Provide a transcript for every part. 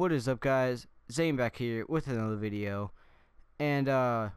What is up guys? Zane back here with another video. And uh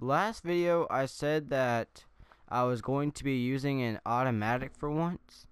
last video I said that I was going to be using an automatic for once.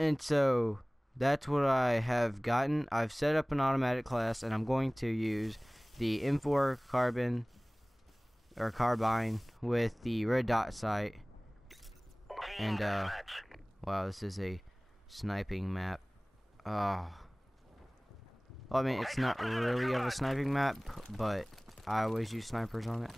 And so that's what I have gotten. I've set up an automatic class and I'm going to use the M4 carbon or carbine with the red dot sight. And uh wow, this is a sniping map. Oh. Well, I mean, it's not really of a sniping map, but I always use snipers on it.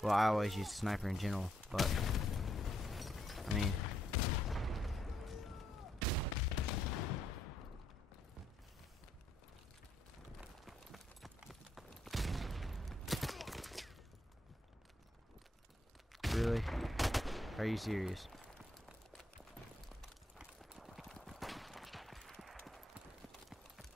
Well, I always use sniper in general, but I mean, really? Are you serious?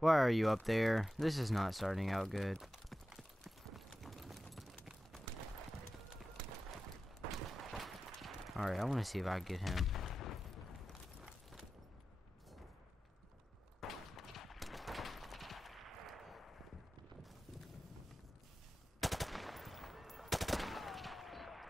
Why are you up there? This is not starting out good. Alright, I want to see if I get him.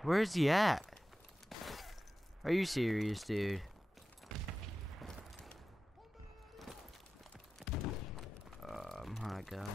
Where's he at? Are you serious, dude? Oh my god.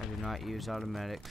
I do not use automatics.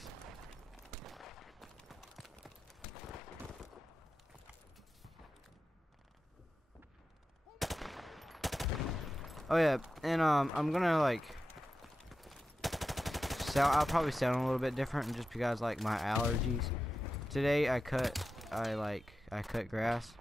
Oh yeah, and um, I'm gonna like sound. I'll probably sound a little bit different just because like my allergies. Today I cut, I like, I cut grass,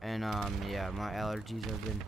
and um, yeah, my allergies have been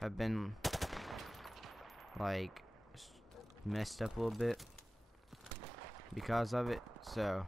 have been like messed up a little bit because of it. So,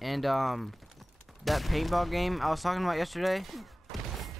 and um, that paintball game I was talking about yesterday,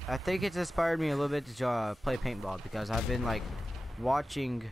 I think it's inspired me a little bit to uh, play paintball because I've been like watching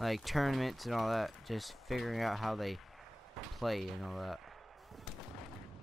like tournaments and all that, just figuring out how they play and all that.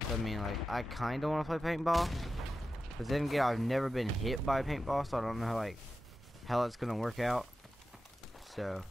So, I mean, like I kind of want to play paintball, but then again, I've never been hit by paintball, so I don't know like how it's gonna work out. So,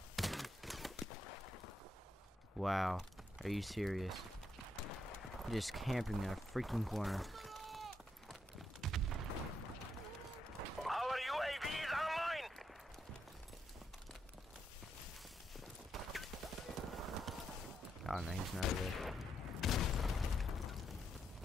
wow, are you serious? just camping in a freaking corner. Our UAV is online. Oh no, he's not over there.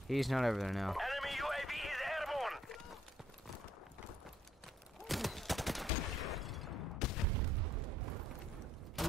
He's not over there now. Enemy UAV is airborne.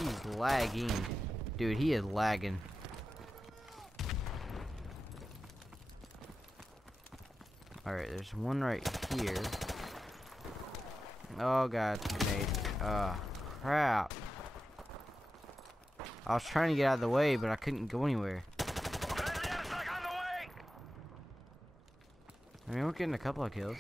He's lagging. Dude, he is lagging. Alright, there's one right here. Oh god, made. Oh, ah, crap. I was trying to get out of the way, but I couldn't go anywhere. I mean, we're getting a couple of kills.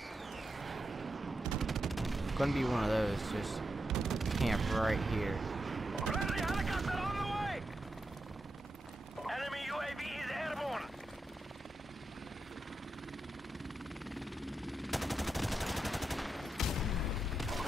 Gonna be one of those, just camp right here. Friendly helicopter on the way. Enemy UAV is airborne.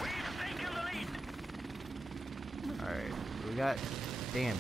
We've taken the lead. Alright, we got damage.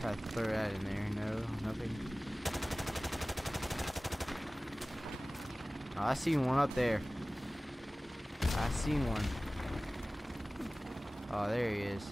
Try to throw that in there. No, nothing. Oh, I see one up there. I see one. Oh, there he is.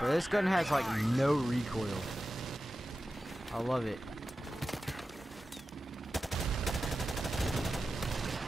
But this gun has like no recoil. I love it.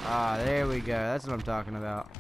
Ah, there we go. That's what I'm talking about.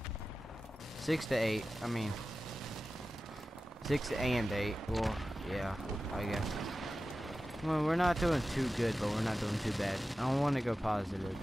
Six to eight. I mean, six and eight. Well, yeah, I guess. Well, we're not doing too good, but we're not doing too bad. I don't want to go positive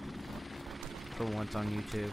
for once on YouTube.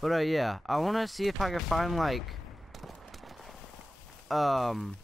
But uh, yeah, I want to see if I can find like um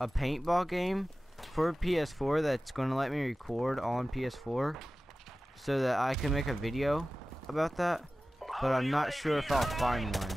a paintball game for PS4 that's going to let me record on PS4 so that I can make a video about that. But I'm not sure if I'll find one.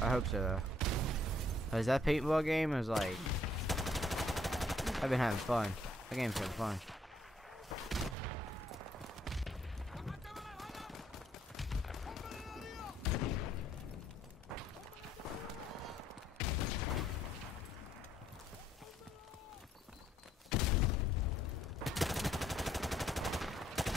I hope so. Is that paintball game is like I've been having fun. That game's having fun.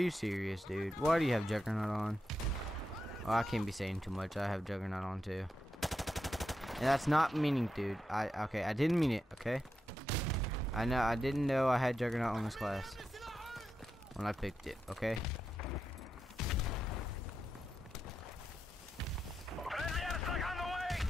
You serious, dude? Why do you have Juggernaut on? Oh, I can't be saying too much. I have Juggernaut on too. And that's not meaning, dude. I okay. I didn't mean it. Okay. I know. I didn't know I had Juggernaut on this class when I picked it. Okay. Friendly airstrike on the way!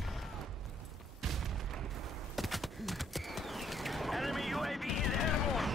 Enemy UAV is airborne!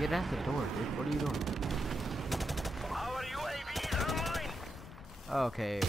Get out the door, dude. What are you doing? Our UAV is online! Okay.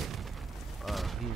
Uh, he's.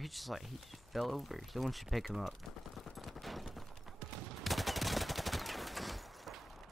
He just like he just fell over. Someone should pick him up.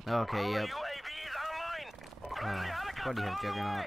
Okay. Our Yep. UAV is online! Uh, do you have Juggernaut?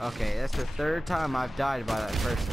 Okay, that's the third time I've died by that person.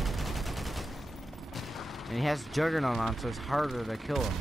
And he has Juggernaut on, so it's harder to kill him.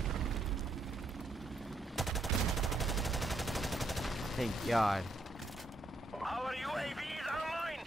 Thank God. Our UAV is online!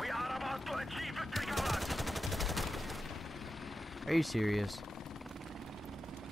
We are about to achieve victory! Are you serious?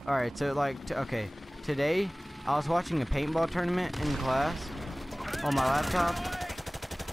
Alright, so like, okay. Today, I was watching a paintball tournament in class on my laptop.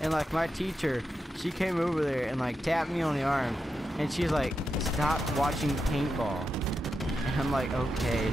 And like my teacher, she came over there and like tapped me on the arm. And she's like, stop watching paintball. And I'm like, okay.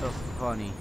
So funny.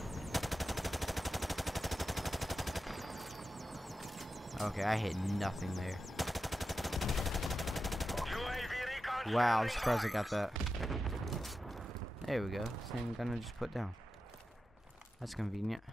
Okay, I hit nothing there. Wow, I'm surprised I got that. There we go. Same gun I just put down. That's convenient.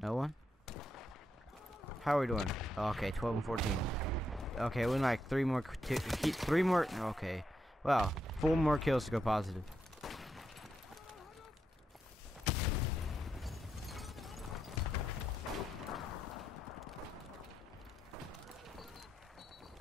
No one? How are we doing? Okay, 12 and 14. Okay, we need like three more, three more. Okay, wow, four more kills to go positive.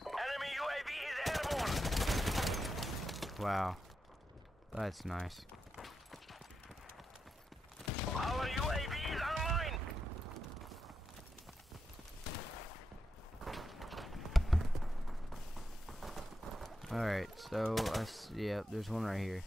Enemy UAV is airborne! Wow, that's nice. Our UAV is online! All right, so I s- yeah, there's one right here.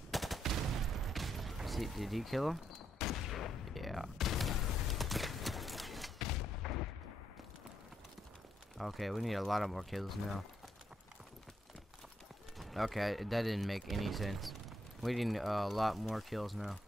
See, did he kill him? Yeah. Okay, we need a lot of more kills now. Okay, that didn't make any sense. We need uh, a lot more kills now.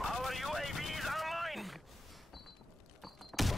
Our UAV is online!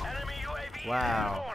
Enemy UAV Wow.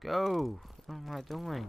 Go! What am I doing?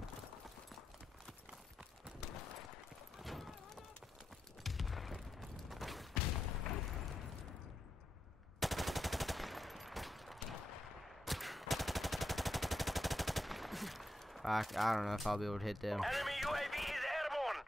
I, I don't know if I'll be able to hit them. Enemy UAV is airborne!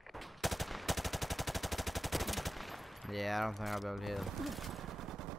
Yeah, I don't think I'll be able to hit him.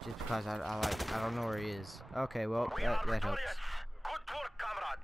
Just because I, I like, I don't know where he is. Okay, well, We that, that helps. Good work, comrades!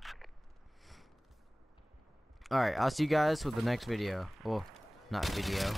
Alright, I'll see you guys with the next video. Well, not video.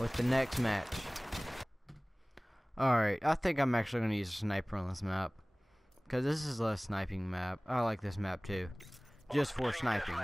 With the next match. Alright, I think I'm actually going to use a sniper on this map. Because this is a sniping map. I like this map too. Just for sniping.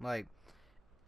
Like,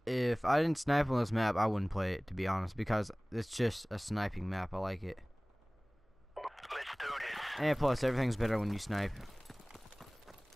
if I didn't snipe on this map, I wouldn't play it to be honest because it's just a sniping map. I like it. Let's do this. And plus, everything's better when you snipe.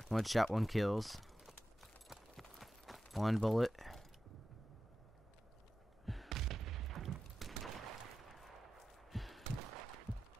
One shot, one kills. One bullet.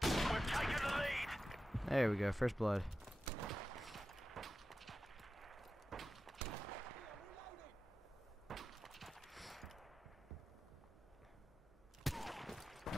We've taken the lead. There we go, first blood.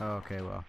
Okay, well.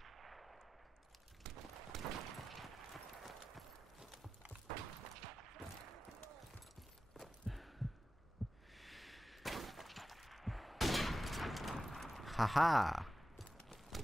Haha.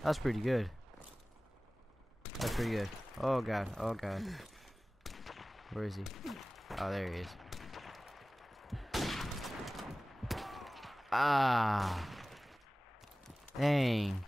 That's pretty good. That's pretty good. Oh god, oh god. Where is he? Oh, there he is. Ah. Dang.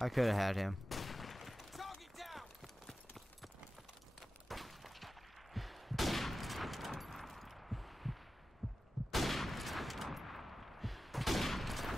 I could have had him.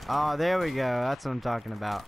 Oh, there we go. That's what I'm talking about.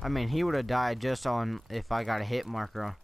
I mean, he would have died just on if I got a hit marker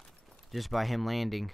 just by him landing.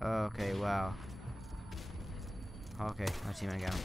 Okay, wow. Okay, my teammate got him.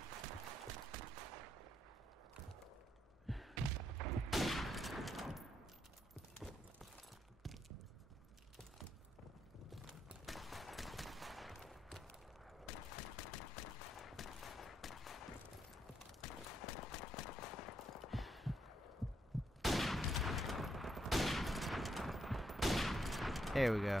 There we go.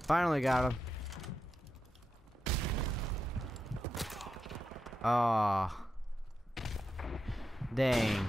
Finally got him. Ah. Dang.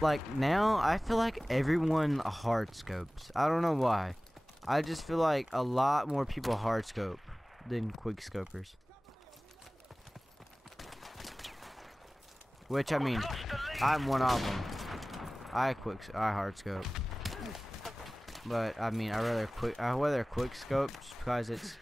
Like now, I feel like everyone hard scopes. I don't know why. I just feel like a lot more people hard scope than quick scopers. Which I mean. I'm one of them. I quick, I hard scope. But I mean, I rather quick, I rather quick scope because it's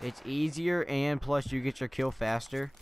it's easier and plus you get your kill faster,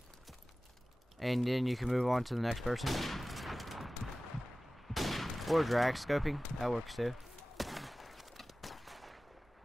and then you can move on to the next person. Or drag scoping, that works too.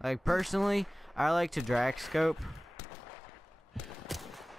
Like personally, I like to drag scope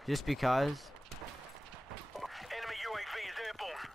just because. Enemy UAV is airborne.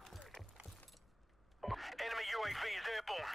Enemy UAV is airborne.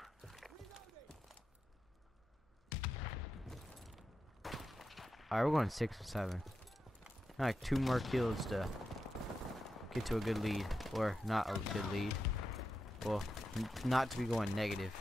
Alright, we're going six or seven. Like two more kills to get to a good lead, or not a good lead. Well, not to be going negative.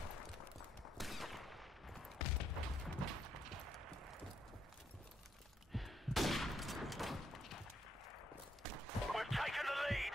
We've taken the lead.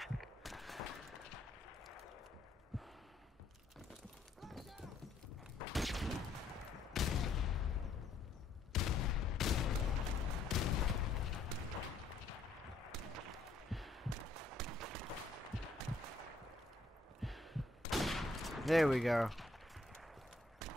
There we go.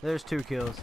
There's two kills.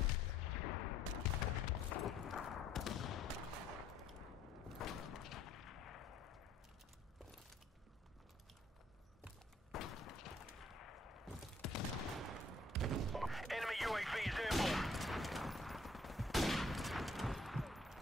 Enemy UAV is airborne.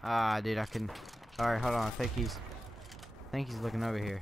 Ah, dude, I can. Alright, hold on. I think he's. I think he's looking over here.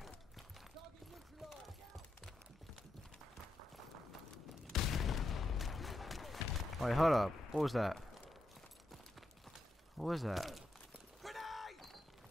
Wait, hold up. What was that? What was that?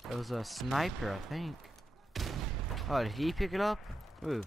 It was a sniper, I think. Oh, did he pick it up? Ooh.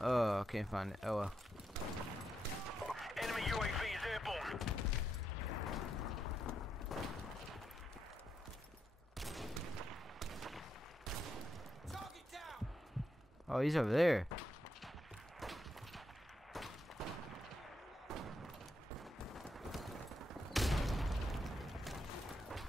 Oh, I can't find it. Oh well. Enemy UAV is airborne. Oh, he's over there.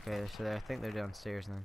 Okay, so I think they're downstairs then.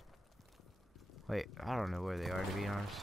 Wait, I don't know where they are to be honest.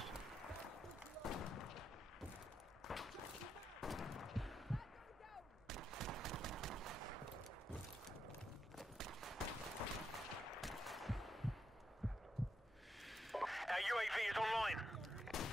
Uh, Our UAV is online.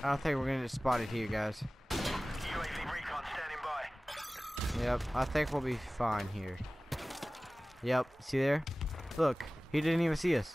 I don't think we're gonna get spotted here, guys. UAV recon standing by. Yep, I think we'll be fine here. Yep, see there? Look, he didn't even see us.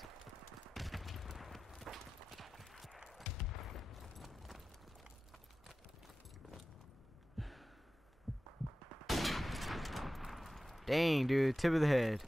Dang, dude, tip of the head.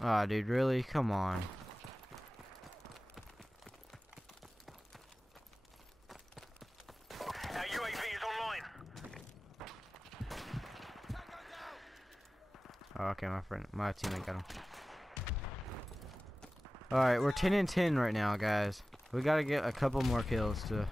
Aw, dude, really? Come on. Our UAV is online. Oh, okay, my friend, my teammate got him. All right, we're 10 and 10 right now, guys. We gotta get a couple more kills to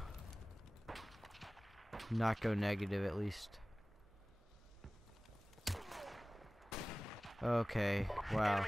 not go negative, at least. Okay, wow.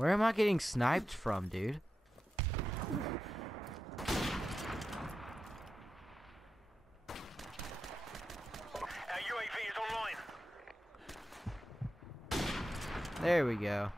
Where am I getting sniped from, dude? Our UAV is online. There we go.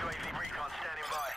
UAV recon standing by.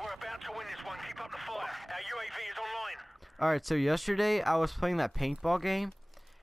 We're about to win this one. Keep up the fire. Our UAV is online. Alright, so yesterday I was playing that paintball game.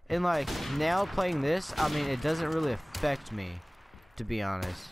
And like, now playing this, I mean, it doesn't really affect me, to be honest.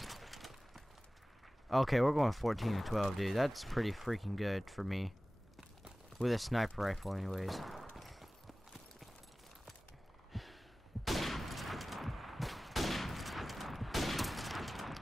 Okay, we're going 14 and 12, dude. That's pretty freaking good for me. With a sniper rifle, anyways.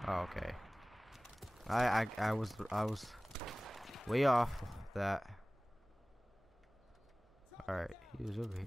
Oh, okay. I, I I was I was way off that. All right, he was over here.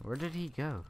Where did he go?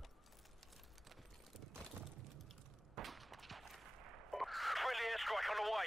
Friendly airstrike on the way.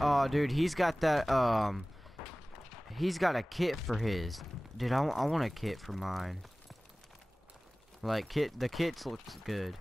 Oh, dude, he's got that, um, he's got a kit for his. Dude, I, I want a kit for mine. Like, kit, the kits looks good.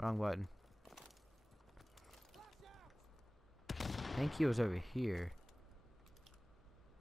Wrong button. I think he was over here.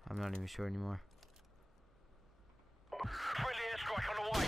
I'm not even sure anymore. On the way.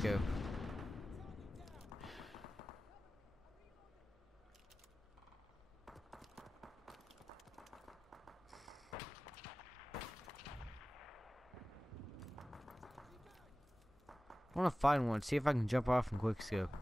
Scope. I want to find one, see if I can jump off and quick scope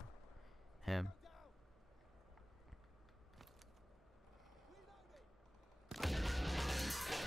him.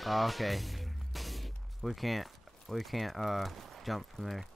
Oh, okay. We can't, we can't, uh, jump from there.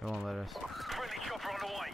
They won't let us. Friendly chopper on the way.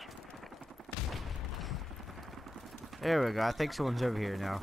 There we go. I think someone's over here now.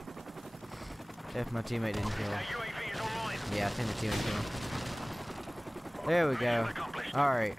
If my teammate didn't kill him. UAV is online. Yeah, I think the teammate killed him. There we go. Alright.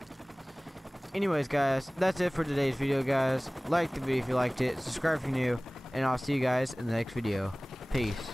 Anyways, guys, that's it for today's video, guys. Like the video if you liked it. Subscribe if you're new. And I'll see you guys in the next video. Peace.